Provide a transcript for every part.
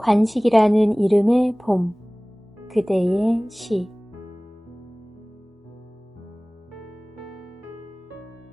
관식이라는 이름의 봄, 그대의 시.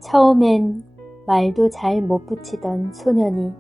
처음엔 말도 잘 못 붙이던 소년이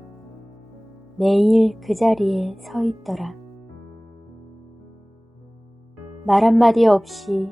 매일 그 자리에 서 있더라. 말 한마디 없이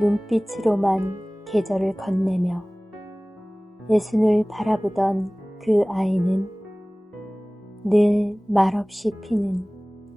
눈빛으로만 계절을 건네며 예순을 바라보던 그 아이는 늘 말없이 피는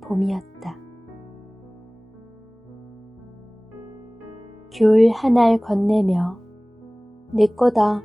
봄이었다. 귤한알 건네며 내 거다.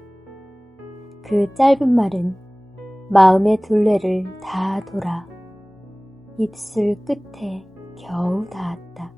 그 짧은 말은 마음의 둘레를 다 돌아 입술 끝에 겨우 닿았다.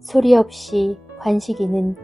소리 없이 관식이는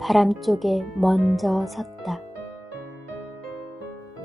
바람 쪽에 먼저 섰다.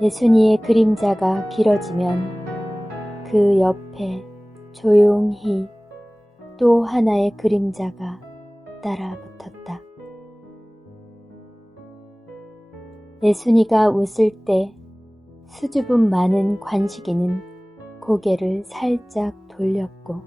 예순이의 그림자가 길어지면 그 옆에 조용히 또 하나의 그림자가 따라 붙었다. 예순이가 웃을 때 수줍음 많은 관식이는 고개를 살짝 돌렸고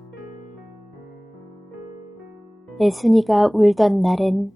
예순이가 울던 날엔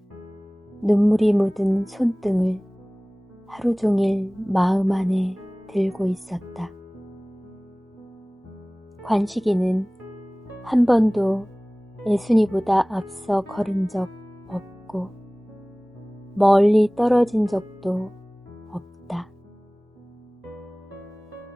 눈물이 묻은 손등을 하루 종일 마음 안에 들고 있었다. 관식이는 한 번도 예순이보다 앞서 걸은 적 없고 멀리 떨어진 적도 없다.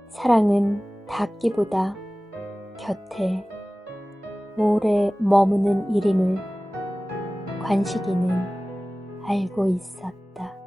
사랑은 닿기보다 곁에 오래 머무는 일임을 관식이는 알고 있었다.